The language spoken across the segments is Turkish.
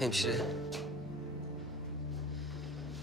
Hemşire.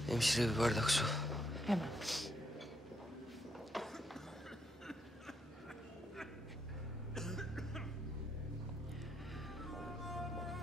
Hemşire bir bardak su. Hemen.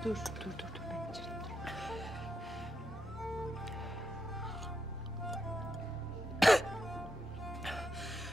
Dur, dur, dur, dur. Ben içerim.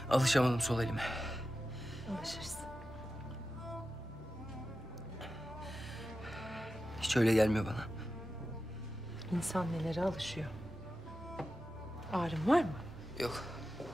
Alışamadım sol elime. Alışırsın. Hiç öyle gelmiyor bana. İnsan nelere alışıyor. Ağrın var mı? Yok.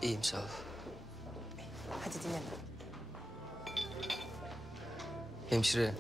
iyiyim sağ ol. Hadi dinle. Hemşire.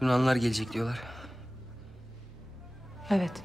Yunanlılar gelecek diyorlar. Evet.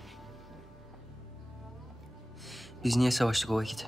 Biz niye savaştık o vakit?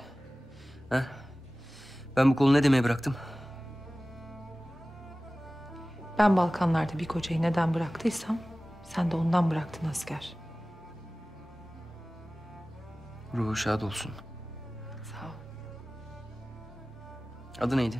Ha? Ben bu kolu ne demeye bıraktım? Ben Balkanlarda bir kocayı neden bıraktıysam... ...sen de ondan bıraktın asker. Ruhu şad olsun. Sağ ol. Adı neydi?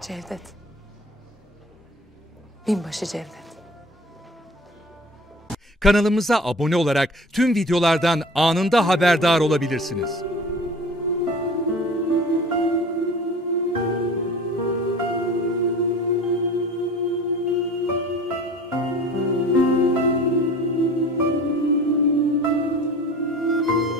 Cevdet. Binbaşı Cevdet. Kanalımıza abone olarak tüm videolardan anında haberdar olabilirsiniz.